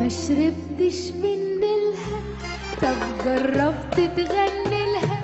مشربتش من دلها طب جربت تغني لها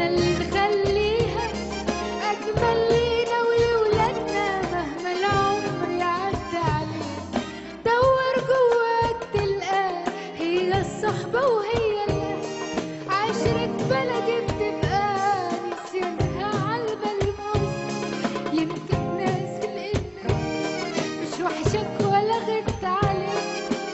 en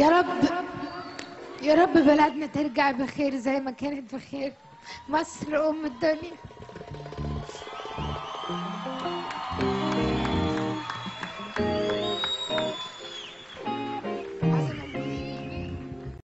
يا رب يا رب بلدنا ترجع بخير زي ما كانت بخير. مصر أم الدنيا.